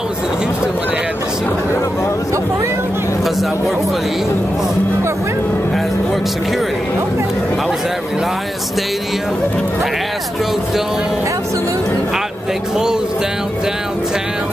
I was in Houston when they had the shoot. Oh, for real? Because I worked for the Eagles. For real? I worked security. Okay. I was at Reliant Stadium, the oh, yeah. Astrodome. Absolutely. I, they closed down downtown.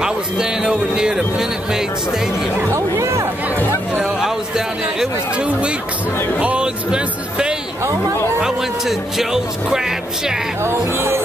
I was staying over near the Minute Maid Stadium. Oh yeah. You know, I was down there. It was two weeks, all expenses paid. Oh my God. I went to Joe's Crab Shack. Oh yeah.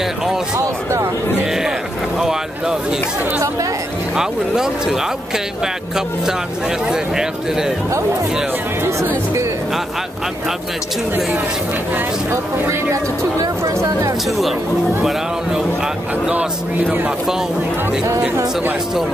Every ABA All All Star. Star. Yeah. Oh, I love Houston. Come back. I would love to. I came back a couple times after after that. Oh, You know, Houston is good. I I I, I met two ladies from Houston. Oh, for real, got your two girlfriends out there. Two of them, but I don't know. I, I lost, you know, my phone. They, they, uh-huh. somebody stole my